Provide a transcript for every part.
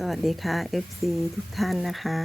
สวัสดีค่ะ FC ทุกท่านนะคะ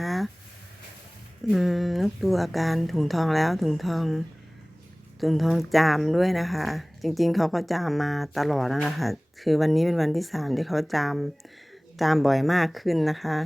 อืมนุกดูอาการถุงทองแล้วถุงทอง ถุงทองจามด้วยนะคะ จริงๆเขาก็จามมาตลอดนั่นแหละค่ะคือวันนี้เป็นวันที่สามที่เขาจามจามบ่อยมากขึ้นนะคะ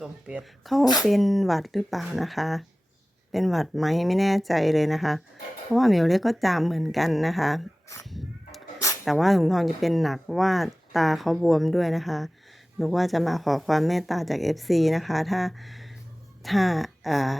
ต้มเป็ดเขาเป็นหวัดหรือเปล่านะคะ เป็นหวัดไหมไม่แน่ใจเลยนะคะ เพราะว่าเหมียวเล็กก็จามเหมือนกันนะคะ แต่ว่าถุงทองจะเป็นหนักเพราะว่าตาเขาบวมด้วยนะคะ นึกว่าจะมาขอความเมตตาจาก FC นะคะ ถ้าถ้าอ่า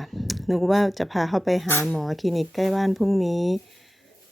นึกว่าจะพาเขาไปหาหมอคลินิกใกล้บ้านพรุ่งนี้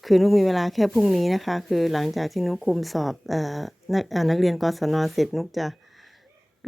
คือนุกมีเวลาแค่พรุ่งนี้นะคะ คือหลังจากที่นุกคุมสอบเอ่อนักนักเรียนกศนเสร็จนุกจะ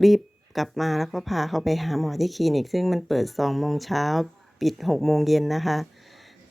รีบกลับมาแล้วก็พาเขาไปหาหมอที่คลินิก ซึ่งมันเปิดสองโมงเช้าปิดหกโมงเย็นนะคะ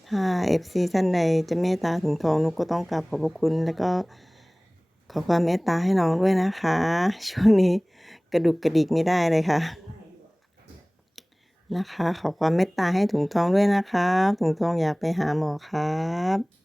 ถ้า FC ท่านใดจะเมตตาถึงทองนุกก็ต้องกราบขอบพระคุณแล้วก็ ขอความเมตตาให้น้องด้วยนะคะ ช่วงนี้กระดุกกระดิกไม่ได้เลยค่ะ นะคะ ขอความเมตตาให้ถุงทองด้วยนะครับถุงทองอยากไปหาหมอครับ